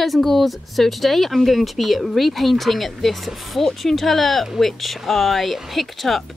guys and girls, so today I'm going to be repainting this fortune teller which I picked up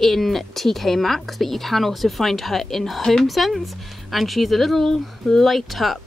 in TK Maxx but you can also find her in HomeSense and she's a little light up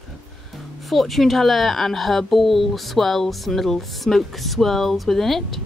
fortune teller and her ball swirls some little smoke swirls within it.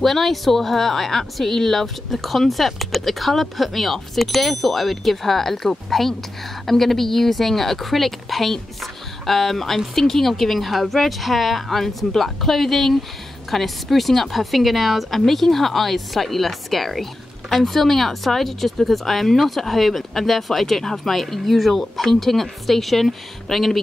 When I saw her, I absolutely loved the concept, but the colour put me off. So today I thought I would give her a little paint. I'm going to be using acrylic paints. Um, I'm thinking of giving her red hair and some black clothing, kind of sprucing up her fingernails and making her eyes slightly less scary. I'm filming outside just because I am not at home and therefore I don't have my usual painting station but I'm going to be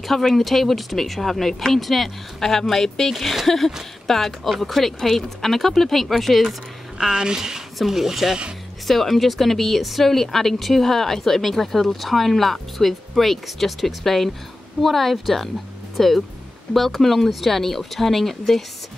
covering the table just to make sure I have no paint in it. I have my big bag of acrylic paints and a couple of paintbrushes and some water. So I'm just going to be slowly adding to her. I thought I'd make like a little time lapse with breaks just to explain what I've done. So welcome along this journey of turning this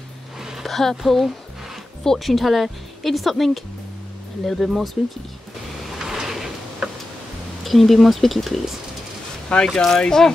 purple fortune teller into something a little bit more spooky. Can you be more spooky, please? Hi guys. Oh.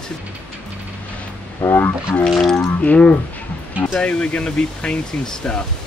Hi guys. Today we're going to be painting stuff.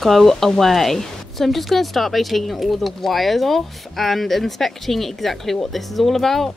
Go away. So I'm just going to start by taking all the wires off and inspecting exactly what this is all about.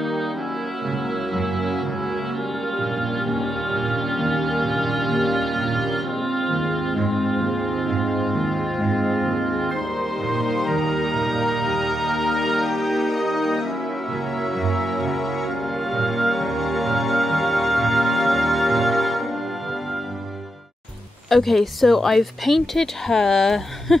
Okay, so I've painted her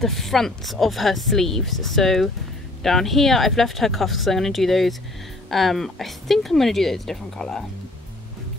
the fronts of her sleeves. So down here, I've left her cuffs, so I'm to do those. Um, I think I'm going to do those a different colour.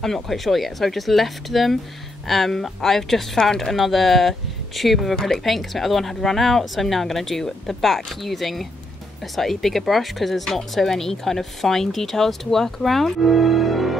I'm not quite sure yet, so I've just left them. Um, I've just found another tube of acrylic paint because my other one had run out, so I'm now going to do the back using a slightly bigger brush because there's not so many kind of fine details to work around.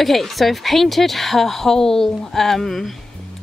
Okay, so I've painted her whole um,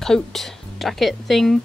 coat jacket thing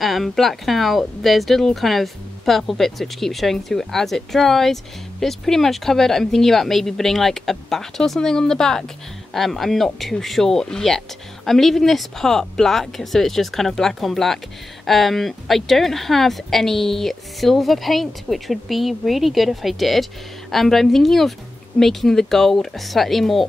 um, black now. There's little kind of purple bits which keep showing through as it dries, but it's pretty much covered. I'm thinking about maybe putting like a bat or something on the back. Um, I'm not too sure yet. I'm leaving this part black, so it's just kind of black on black. Um, I don't have any silver paint, which would be really good if I did, um, but I'm thinking of making the gold a slightly more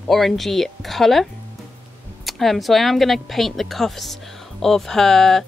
orangey colour. Um, so I am going to paint the cuffs of her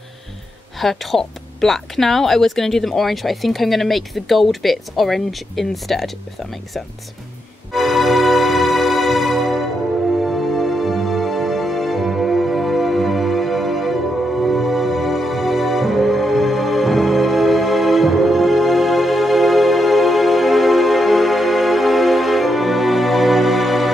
her top black now. I was going to do them orange, but I think I'm going to make the gold bits orange instead, if that makes sense.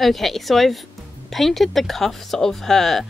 Okay, so I've painted the cuffs of her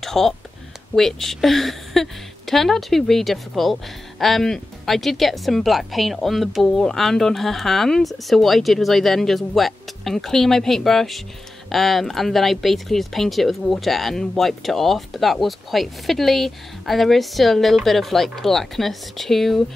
top, which turned out to be really difficult. Um, I did get some black paint on the ball and on her hands, so what I did was I then just wet and clean my paintbrush, um, and then I basically just painted it with water and wiped it off, but that was quite fiddly, and there is still a little bit of like blackness too,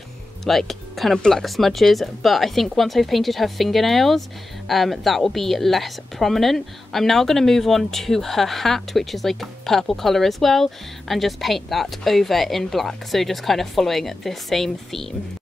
like kind of black smudges but I think once I've painted her fingernails um, that will be less prominent. I'm now going to move on to her hat which is like purple colour as well and just paint that over in black so just kind of following this same theme.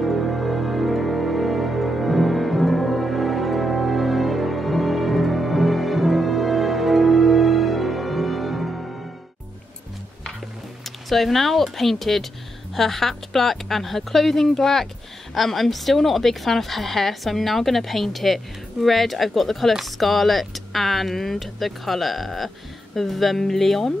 So I've now painted her hat black and her clothing black. Um, I'm still not a big fan of her hair, so I'm now going to paint it red. I've got the colour Scarlet and the colour Vermilion.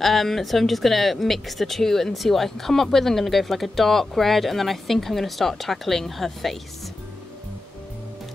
Um, so I'm just going to mix the two and see what I can come up with. I'm going to go for like a dark red and then I think I'm going to start tackling her face.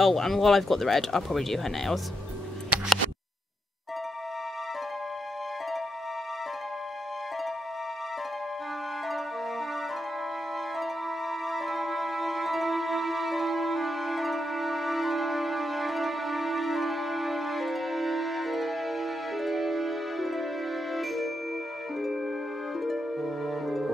Oh, and while I've got the red, I'll probably do her nails.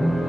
you.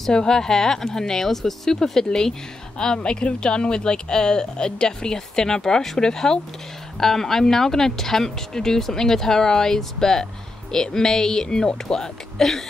So her hair and her nails was super fiddly. Um, I could have done with like a, a, definitely a thinner brush would have helped. Um, I'm now gonna attempt to do something with her eyes but it may not work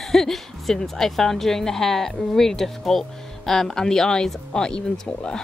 since I found doing the hair really difficult um, and the eyes are even smaller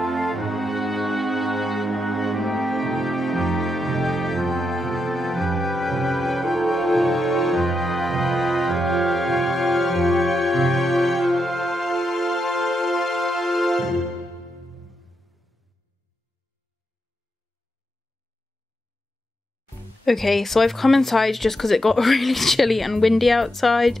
Okay, so I've come inside just because it got really chilly and windy outside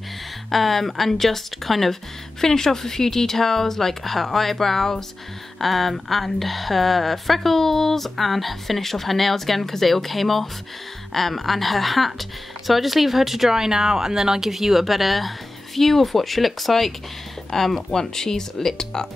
um, and just kind of finished off a few details like her eyebrows um, and her freckles and finished off her nails again because they all came off um, and her hat. So I'll just leave her to dry now and then I'll give you a better view of what she looks like um, once she's lit up.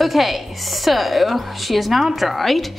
Okay, so she is now dried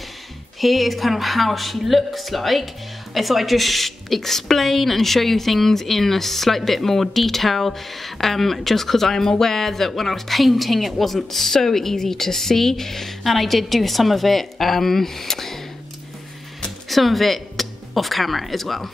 here is kind of how she looks like. I thought I'd just explain and show you things in a slight bit more detail um, just because I'm aware that when I was painting it wasn't so easy to see and I did do some of it um, some of it off camera as well.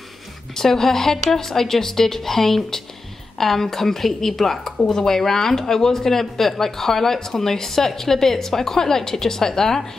So her headdress I just did paint um, completely black all the way around. I was gonna put like highlights on those circular bits, but I quite liked it just like that.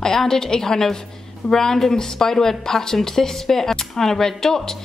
I added a kind of random spiderweb pattern to this bit and a red dot.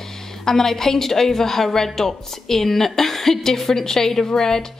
And then I painted over her red dots in a different shade of red.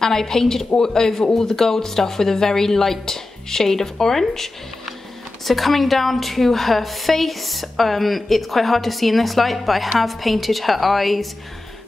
And I painted all, over all the gold stuff with a very light shade of orange. So coming down to her face, um, it's quite hard to see in this light, but I have painted her eyes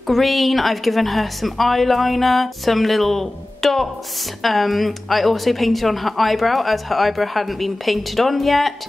green. I've given her some eyeliner, some little dots. Um, I also painted on her eyebrow as her eyebrow hadn't been painted on yet.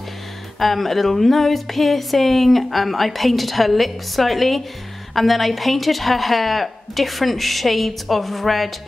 Um, a little nose piercing. Um, I painted her lips slightly and then I painted her hair different shades of red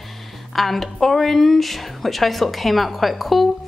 and orange, which I thought came out quite cool.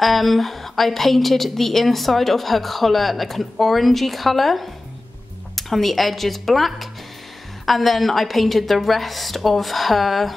Um, I painted the inside of her collar like an orangey colour and the edge is black. And then I painted the rest of her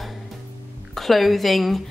clothing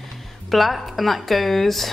black and that goes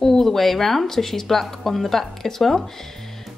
all the way around. So she's black on the back as well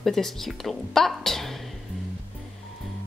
with this cute little bat.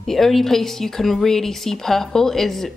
The only place you can really see purple is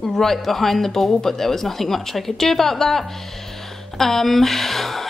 right behind the ball, but there was nothing much I could do about that. Um,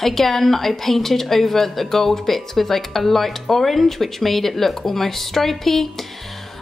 again, I painted over the gold bits with like a light orange, which made it look almost stripy.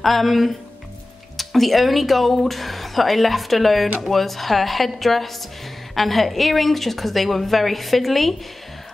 Um, the only gold that I left alone was her headdress and her earrings, just because they were very fiddly.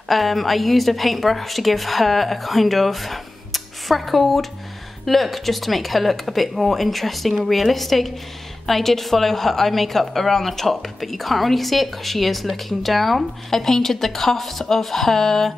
Um, I used a paintbrush to give her a kind of freckled look, just to make her look a bit more interesting and realistic. And I did follow her eye makeup around the top, but you can't really see it because she is looking down. I painted the cuffs of her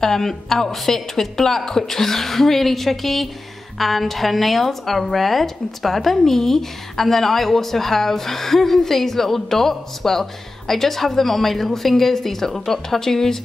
um, outfit with black, which was really tricky. And her nails are red, inspired by me. And then I also have these little dots. Well, I just have them on my little fingers, these little dot tattoos.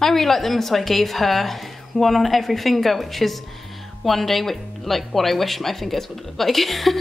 I really like them, so I gave her one on every finger, which is one day like what I wish my fingers would look like.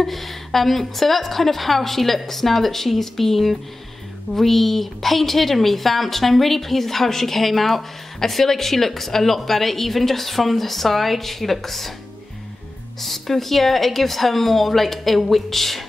um, so that's kind of how she looks now that she's been repainted and revamped and I'm really pleased with how she came out. I feel like she looks a lot better even just from the side she looks spookier. It gives her more of like a witch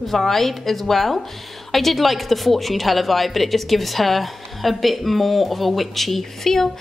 vibe as well. I did like the fortune teller vibe but it just gives her a bit more of a witchy feel.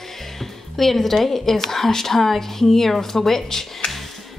At the end of the day, it is hashtag year of the witch.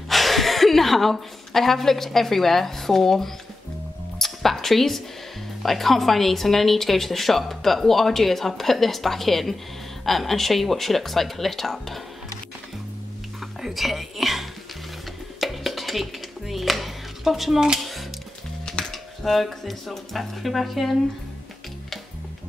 now, I have looked everywhere for batteries, but I can't find any, so I'm gonna need to go to the shop. But what I'll do is I'll put this back in um, and show you what she looks like lit up. Okay, bottom off, plug this little battery back in,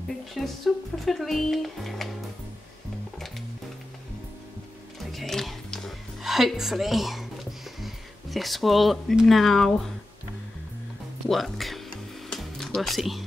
which is super fiddly. Okay, hopefully this will now work. We'll see.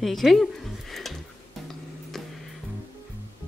There you go.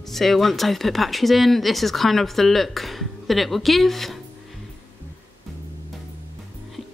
So once I've put batteries in, this is kind of the look that it will give.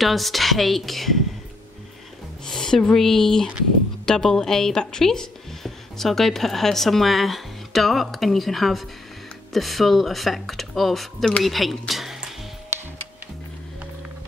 Does take three double A batteries. So I'll go put her somewhere dark and you can have the full effect of the repaint.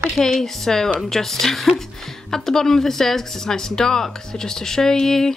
Okay, so I'm just at the bottom of the stairs because it's nice and dark. So just to show you,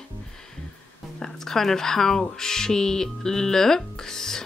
that's kind of how she looks.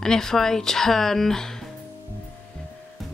And if I turn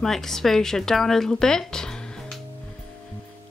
my exposure down a little bit,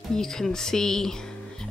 you can see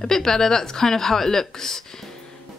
a bit better. That's kind of how it looks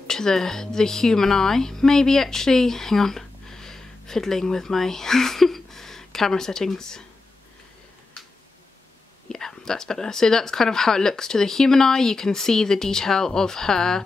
to the, the human eye. Maybe actually, hang on fiddling with my camera settings. Yeah, that's better. So that's kind of how it looks to the human eye. You can see the detail of her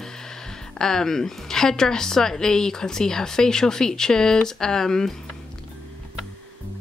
um, headdress slightly. You can see her facial features. Um,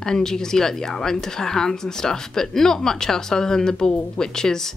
and you can see like the outlines of her hands and stuff, but not much else other than the ball, which is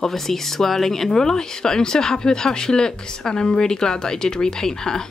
obviously swirling in real life. But I'm so happy with how she looks and I'm really glad that I did repaint her.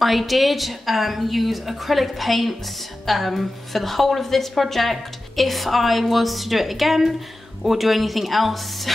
I did um, use acrylic paints um, for the whole of this project. If I was to do it again or do anything else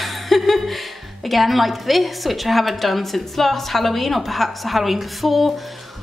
again like this, which I haven't done since last Halloween or perhaps the Halloween before,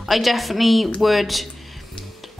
I definitely would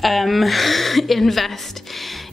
um, invest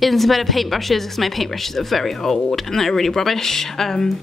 in some better paintbrushes because my paintbrushes are very old and they're really rubbish. Um,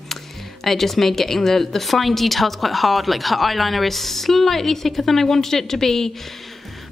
it just made getting the, the fine details quite hard. Like her eyeliner is slightly thicker than I wanted it to be,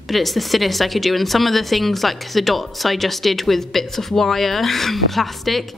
but it's the thinnest I could do. And some of the things like the dots I just did with bits of wire and plastic.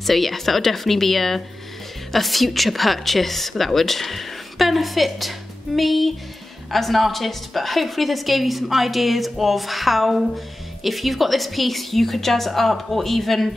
So yes, that would definitely be a, a future purchase that would benefit me as an artist. But hopefully this gave you some ideas of how, if you've got this piece, you could jazz it up or even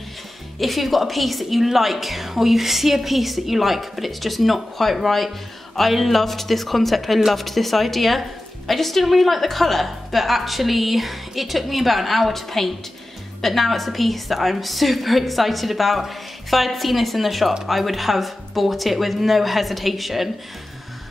if you've got a piece that you like or you see a piece that you like but it's just not quite right. I loved this concept I loved this idea. I just didn't really like the colour but actually it took me about an hour to paint. But now it's a piece that I'm super excited about. If I had seen this in the shop I would have bought it with no hesitation.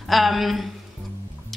Um,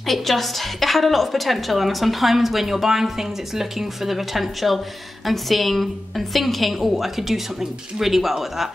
it just it had a lot of potential and sometimes when you're buying things it's looking for the potential and seeing and thinking oh I could do something really well with that.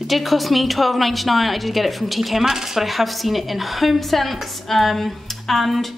It did cost me $12.99 I did get it from TK Maxx but I have seen it in HomeSense um, and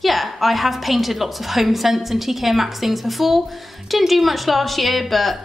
yeah I have painted lots of HomeSense and TK Maxx things before. Didn't do much last year but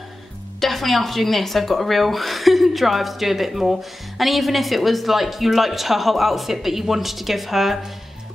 definitely after doing this I've got a real drive to do a bit more. And even if it was like you liked her whole outfit but you wanted to give her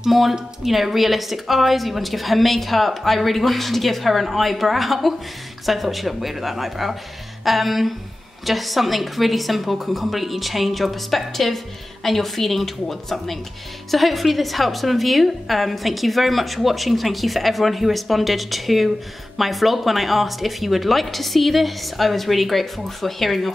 more, you know, realistic eyes. We wanted to give her makeup. I really wanted to give her an eyebrow because I thought she looked weird without an eyebrow. Um, just something really simple can completely change your perspective and your feeling towards something. So hopefully this helps some of you. Um, thank you very much for watching. Thank you for everyone who responded to my vlog when I asked if you would like to see this. I was really grateful for hearing your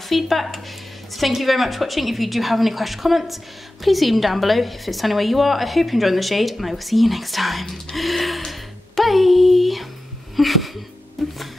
feedback. So thank you very much for watching. If you do have any questions comments, please leave them down below if it's anywhere you are. I hope you're enjoying the shade and I will see you next time. Bye!